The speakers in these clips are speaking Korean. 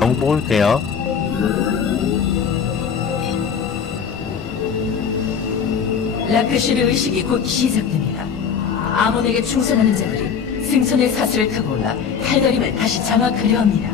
너무 뽑을게요. 라크시르 의식이 곧 시작됩니다. 아몬에게 충성하는 자들이 승천의 사슬을 타고 올라 팔다림을 다시 장악하려 합니다.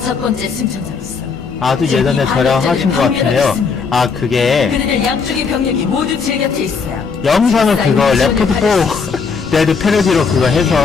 첫 번째 승천자로서 아도 예전에 저랑 하신 것 같은데요. 아 그게 그들의 양쪽의 병력이 모두 제 곁에 있어요. 영상을 그거 레프트 미션을 받을 수4 데드 패러디로 그거 해서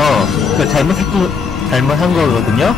그거 잘못했고 잘못한 거거든요.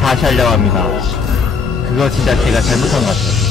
다시 하려고 합니다. 그거 진짜 제가 잘못한 것 같아요.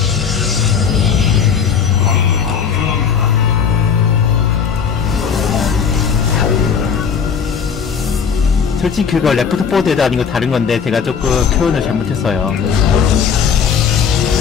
솔직히 그거 레프트 4 데드 아니고 다른 건데 제가 조금 표현을 잘못했어요.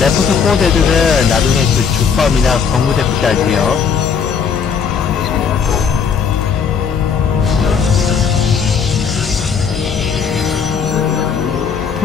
레프트 4 데드는 나중에 그 주범이나 경무대표 때 할게요.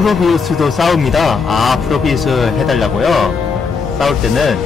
프로비우스도 싸웁니다. 아, 프로비우스 해달라고요? 싸울 때는?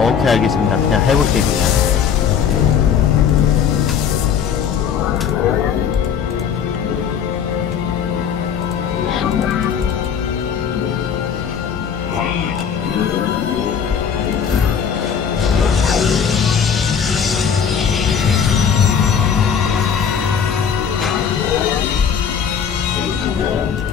오케이, 알겠습니다. 그냥 해볼게요, 그냥.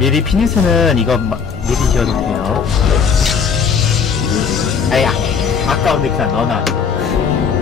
미리 피니스는 이거 마- 미리 지어도 돼요. 아야, 아까운데 그냥 넣어놔.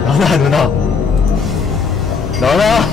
넣어놔, 누나. 넣어놔!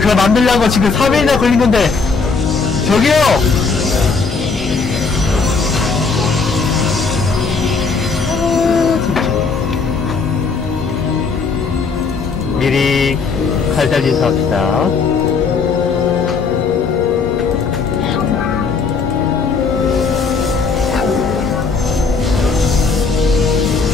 그거 만들려고 지금 3일이나 걸린 건데, 저기요! 아. 미리 칼달리서 합시다.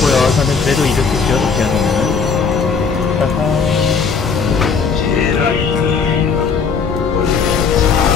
않고요. 저는 그래도 이득했죠, 저는.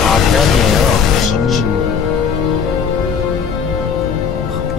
아, 대단이에요.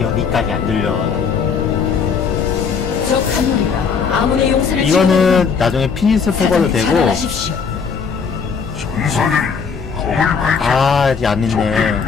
여기까지 음. 안 들려. 이거는 나중에 피니스 뽑아도 되고 아 아직 안 있네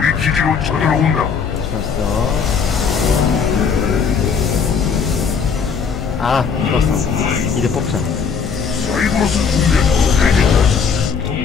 아, 이겼어. 이제 뽑자.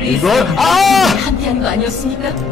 이걸? 아! 함께한 거 아니었습니까? 양쪽의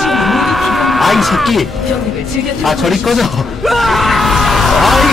지원이 모두 필요합니다. 아이, 새끼! 병력을 즐겨 아 저리 꺼져 아이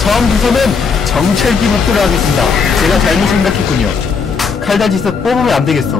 처음 부서는 정찰기 목표로 하겠습니다 제가 잘못 생각했군요 칼다지서 뽑으면 안 되겠어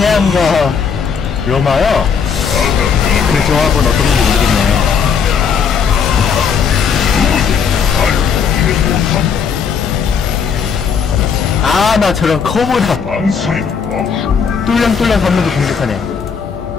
태양과 로마요? 그 조합은 어떤지 모르겠네요. 아 나 저런 커브다. 뚫렁뚫렁 걷는거 공격하네.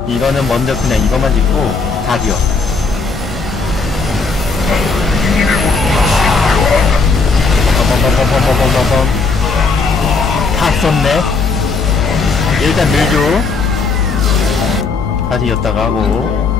이거는 먼저 그냥 이거만 짚고 다기어 다 썼네. 일단 밀죠. 다시 였다가 하고.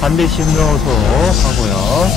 반대씩 넣어서 하고요.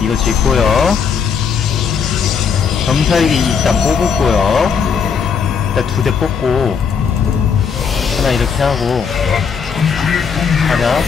이거 짓고요. 점사일기 일단 뽑을고요. 일단 두 대 뽑고 하나 이렇게 하고 하나.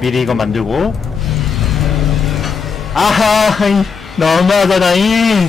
미리 이거 만들고 아하 이, 너무하잖아이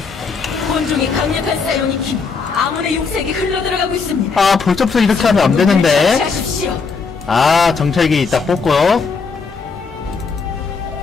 혼종이 강력한 사이오닉 힘 아몬의 용색이 흘러들어가고 있습니다. 아 벌써부터 이렇게 하면 안 되는데 하십시오. 아 정찰기 이따 뽑고요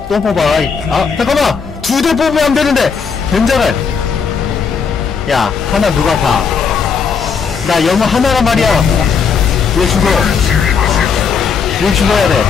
또 뽑아 이- 아 잠깐만 두 대 뽑으면 안 되는데 된장을 야 하나 누가 봐나 영어 하나란 말이야 왜 죽어? 왜 죽어야 돼?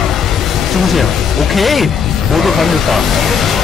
죽으세요. 오케이! 모두 강력다.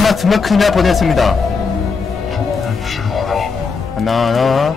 하나 두명 큰일 날 뻔했습니다. 하나, 하나.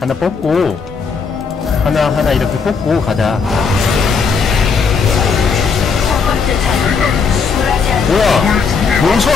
하나 뽑고, 하나, 하나 이렇게 뽑고 가자. 뭐야? 멈춰!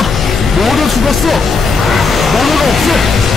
모두 죽었어! 모두가 없어!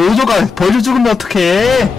모조가 벌주 죽으면 어떡해?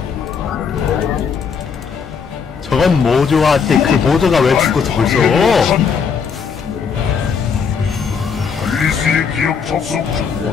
저건 모조한테 그 모조가 왜 접속 중.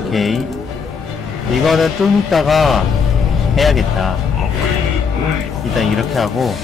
오케이. 이거는 좀 이따가 해야겠다. 일단 이렇게 하고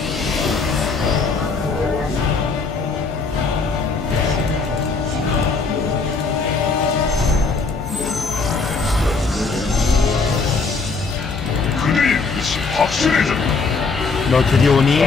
너 드디어 오니?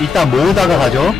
이따 모으다가 가죠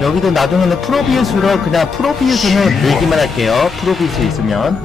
여기도 나중에는 프로비우스로 그냥 프로비우스는 늘기만 할게요 프로비우스 있으면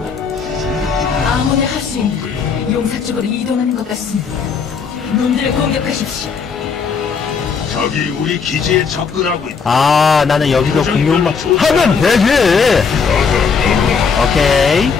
아몬의 하수인들이 용사 쪽으로 이동하는 것 같습니다. 놈들을 공격하십시오. 적이 우리 기지에 접근하고 있다. 아 나는 여기서 공룡만 하면 되지. 오케이.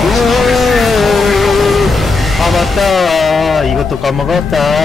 오, 아 맞다. 이것도 까먹었다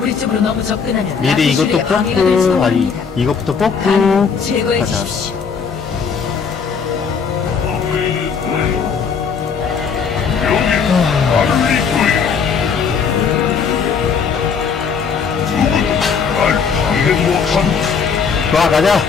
우리 쪽으로 너무 접근하면 미리 이것도 라피슈리가 방해가 될 뽑고 아니. 이것부터 뽑고 단 제거해 가자. 주십시오. 와 가자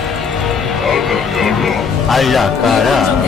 알라까라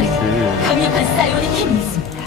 강력한 사이오닉 힘이 있습니다.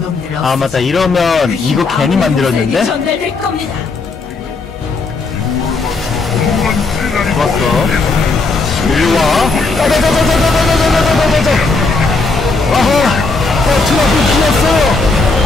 놈들을 아 맞다 이러면 그 이거 괜히 만들었는데 전달될 겁니다. 좋았어 일로와 짜자자자자자자자자자자자 아하 어 트러블 피었어요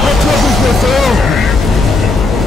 어 트러블 피었어요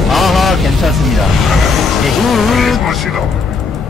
아하 괜찮습니다.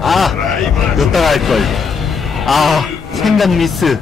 아, 넣다가 할걸. 아, 생각 미스.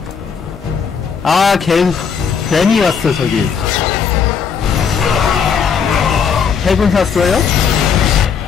아, 개, 괜히 왔어, 저기. 핵은 샀어요?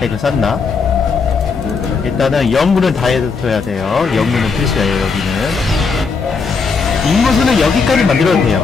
핵을 샀나? 일단은 연구는 다 해둬야 돼요. 연구는 필수예요, 여기는. 인구수는 여기까지 만들어도 돼요.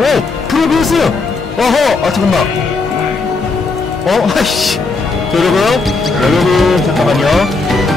오! 프로비우스! 어허! 아, 잠깐만. 어? 아이씨. 자, 여러분, 여러분, 잠깐만요.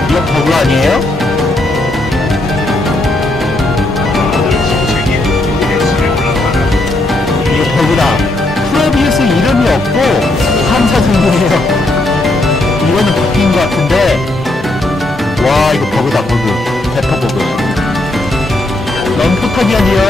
이거 버그 아니에요? 이거 버그다. 프로비우스 이름이 없고, 한사 정도예요. 이거는 바뀐 것 같은데, 와, 이거 버그다, 버그. 대파 버그. 넌 포탑이 아니에요?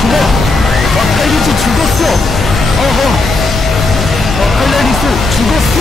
죽어! 아, 칼리스 죽었어! 어허! 어, 칼레리스 죽었어!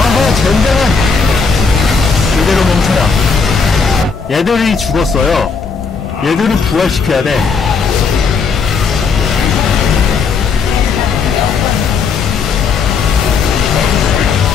아하, 젠장한! 그대로 멈춰라. 얘들이 죽었어요. 얘들을 부활시켜야 돼.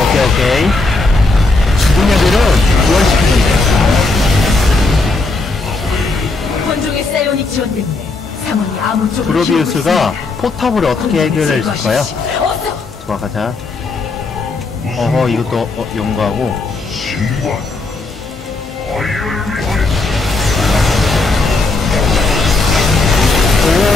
오케이, 오케이. 죽은 애들은 부활시키면 돼. 혼종의 사이오닉 지원 때문에 상황이 아무 쪽으로 브로비우스가 포탑을 어떻게 해결해 줄까요? 좋아 가자 어허 이것도 어, 연구하고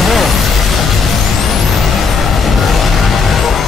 해서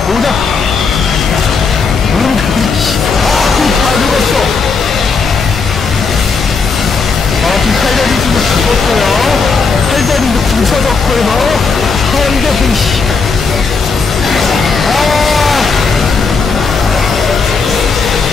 오다 오다 다 죽었어 아 지금 칼자리 지금 죽었어요 칼자리도 부서졌고요 안돼 씨 아!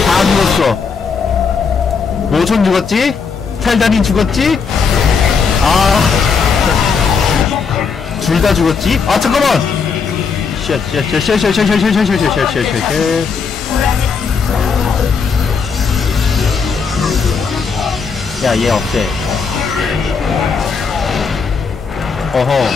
다 죽었어 모손 죽었지? 탈다린 죽었지? 둘 다 죽었지? 아, 잠깐만! 쉣, 쉣, 쉣, 쉣, 쉣, 쉣, 쉣, 쉣, 쉣, 쉣, 쉣, 쉣, 쉣, 쉣. 야, 얘 없애. 어허.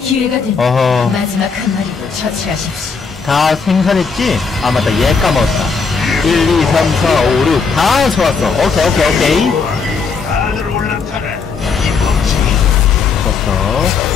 기회가 되면 어허. 마지막 한 마리도 처치하십시오. 다 생산했지? 아, 맞다. 얘 까먹었다. 1, 2, 3, 4, 5, 6. 다 좋았어. 오케이, 오케이, 오케이. 좋았어.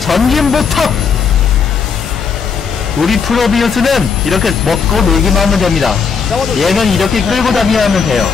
전진부터! 우리 프로비우스는 이렇게 먹고 놀기만 하면 됩니다. 얘는 이렇게 끌고 다니면 돼요.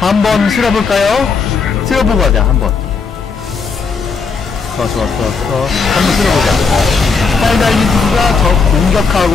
한번 쓸어볼까요? 쓸어보고 하자, 한번. 좋아, 좋아, 좋아, 좋아. 한번 쓸어보자. 살달리스가 저 공격하고,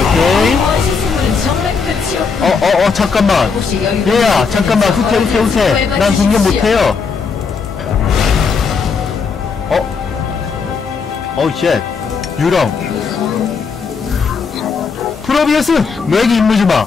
오케이. 없고 어, 어, 어, 잠깐만. 얘야, 잠깐만. 후퇴, 후퇴, 후퇴. 난 공격 못해요. 어? 어우, 쉣. 유령. 프로비어스! 너에게 임무 주마.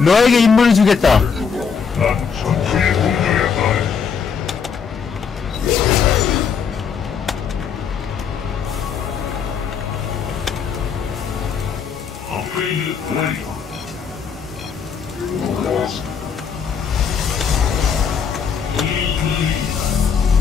너에게 임무를 주겠다.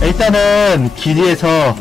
일단은 기지에서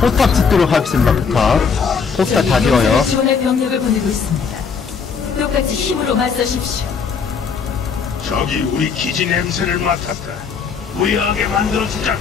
포탑 짓도록 하겠습니다, 포탑. 포탑 다 지어요. 지원할 병력을 보내고 있습니다. 똑같이 힘으로 맞서십시오. 저기 우리 기지 냄새를 맡았다. 무효하게 만들어주자.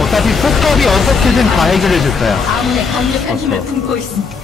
어차피 포탑이 어떻게든 다 해결해 줄 거야. 아문의 강력한 힘을 품고 있습니다.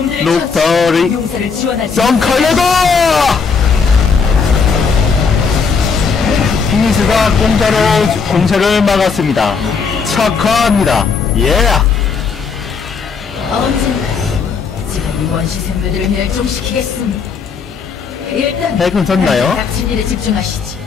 녹더리 썬컬레도! 피니스가 공짜로 공세를 막았습니다. 축하합니다. 예! 언젠가 지금 이 원시 생물들을 멸종시키겠습니다. 일단 핵은 섰나요? 닥친 일에 집중하시지.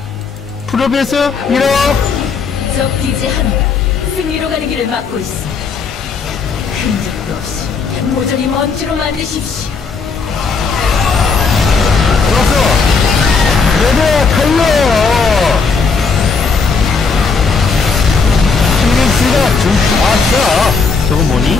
프로비스 1호! 적 기지 하나가 승리로 가는 길을 막고 있습니다. 흔적도 없이 모조리 먼지로 만드십시오. 좋았어! 얘들 달려! 피니스가 중, 아싸! 저건 뭐니?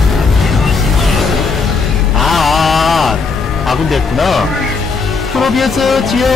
아, 아, 아군 됐구나. 프로비어스 지어!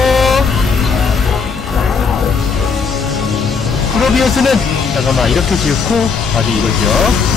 프로비어스는, 잠깐만, 이렇게 지었고, 아직 이거죠.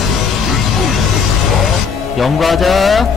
연구하자.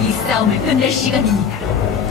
이 싸움을 끝낼 시간입니다.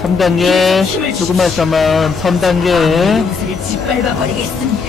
3단계, 조금만 있으면 3단계. 용사를 짓밟아 버리겠습니다.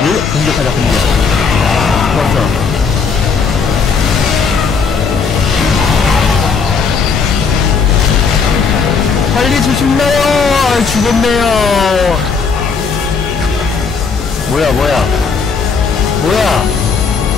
예, 공격하자, 공격. 좋았어. 빨리 조심나요! 아, 죽었네요. 뭐야, 뭐야. 뭐야.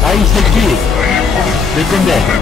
아이, 새끼. 내 건데.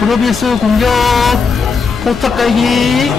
프로비스 공격! 포탑 깔기!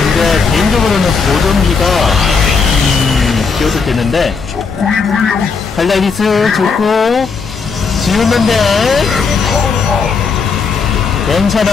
근데 개인적으로는 보존기가 음, 지워도 되는데 할라이리스 좋고 지우면 돼 괜찮아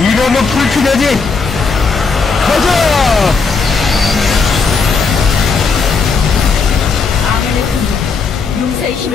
이러면 풀피되지. 가자!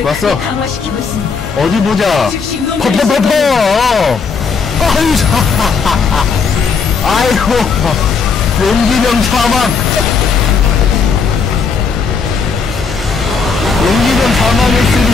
왔어. 어디 보자. 퍼퍼퍼퍼 아유 아이고. 용기병 사망. 용기병 사망했으니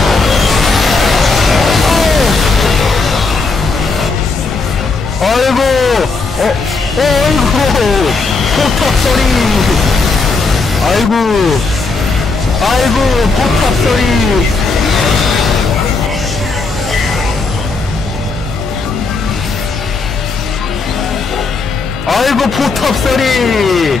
아이고 포탑 소리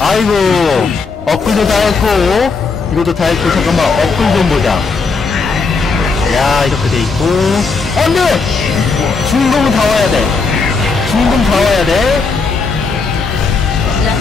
아이고 업글도 다 했고 이것도 다 했고 잠깐만 업글 좀 보자 야 이렇게 돼 있고. 안돼! 주인공은 다 와야 돼. 주인공 다 와야 돼.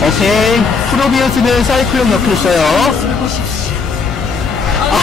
오케이. 프로비우스는 사이클론 옆에 있어요. 보십시오.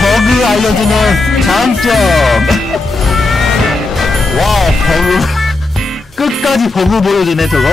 버그 알려주는 장점. 와 버그 끝까지 버그 보여주네 저거?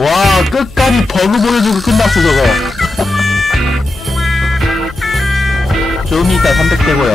와 끝까지 버그 보여주고 끝났어 저거. 좀 이따 300대고요.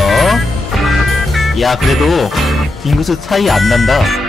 야 그래도 인구수 차이 안 난다